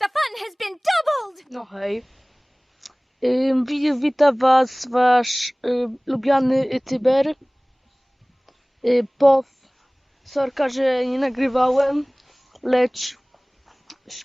The fun has been doubled! No hej. Ym, wi- Wita was wasz lubiany Tyber. Y, po sorka, że nie nagrywałem, lecz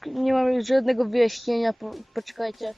nie mam żadnego wyjaśnienia. Po, poczekajcie,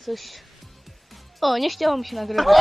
coś. O, nie chciało mi się nagrywać.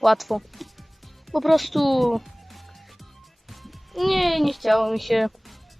Łatwo. Po prostu nie, nie chciało mi się.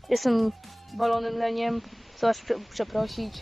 Jestem balonym leniem. Chcę was prze- przeprosić.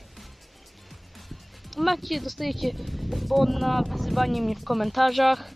Macie, dostajecie bon na wyzywanie mnie w komentarzach.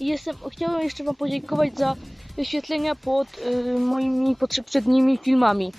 I jestem, chciałem jeszcze wam podziękować za wyświetlenia pod y, moimi poprzednimi filmami.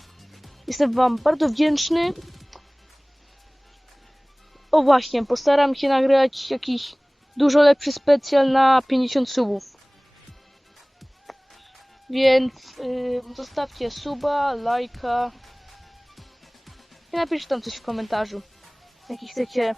Jestem wam bardzo wdzięczny. O właśnie, postaram się nagrać jakiś dużo lepszy specjal na 50 subów. Więc y, zostawcie suba, lajka i napiszcie tam coś w komentarzu. Jaki chcecie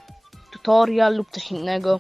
tutorial lub coś innego.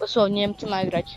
Dosłownie, nie wiem co nagrać.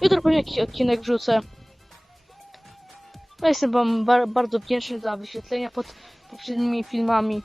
Jutro pewnie jakiś odcinek wrzucę. Ja jestem wam bar- bardzo wdzięczny za wyświetlenia pod poprzednimi filmami.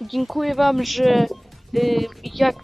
Dziękuję wam, że y, jak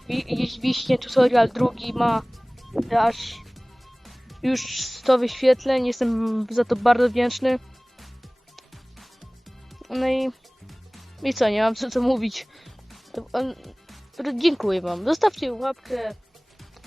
wiśnie tutorial drugi ma aż już 100 wyświetleń. Jestem za to bardzo wdzięczny. No i, i co, nie mam co, co mówić. To, dziękuję wam. Zostawcie łapkę,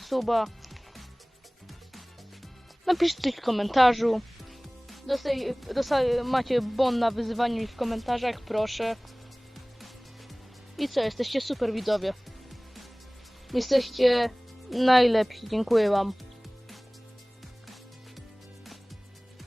suba. Napiszcie coś w komentarzu. Dostaj, dostaj, macie bon na wyzywanie mi w komentarzach, proszę. I co, jesteście super widzowie. Jesteście najlepsi, dziękuję wam.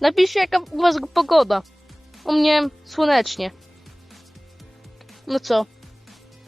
Napiszcie jaka u was pogoda. U mnie słonecznie. No co?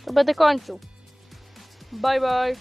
To będę kończył. Bye bye.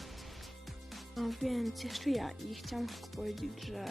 No więc jeszcze ja i chciałam tylko powiedzieć, że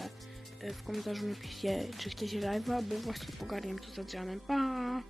e, w komentarzu napiszcie, czy chcecie live'a, bo właśnie pogarniam to z Adrianem. Pa!